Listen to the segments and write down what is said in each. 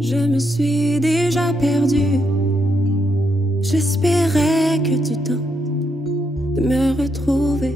Je me suis déjà perdue. J'espérais que tu tentes de me retrouver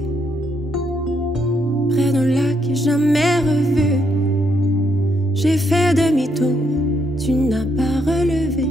près d'un lac jamais revu. J'ai fait demi-tour, tu n'as pas relevé.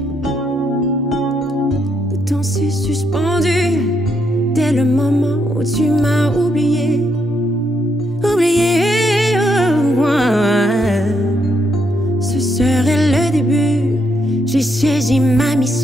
Le temps s'est suspendu dès le moment où tu m'as oublié.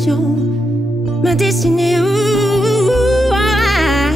Ma mission, ma ouais.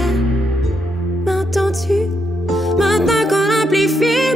M'entends-tu? Maintenant qu'on amplifie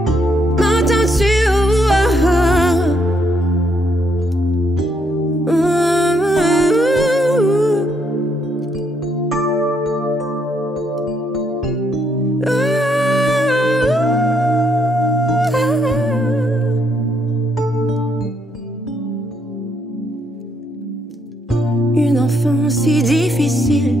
Une enfance si difficile.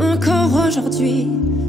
Encore aujourd'hui,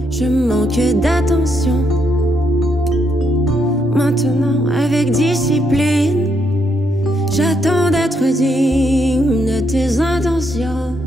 je manque d'attention. Maintenant, avec discipline, j'attends d'être digne de tes intentions.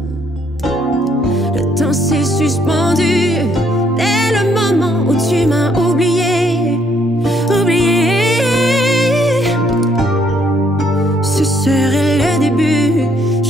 Le temps s'est suspendu dès le moment où tu m'as oublié. Oublié. Ce serait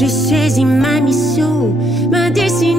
le début. J'ai saisi ma mission, ma destinée.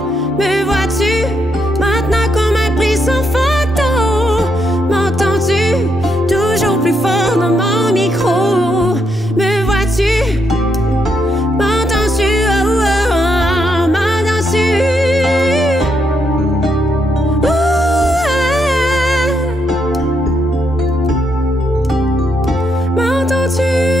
to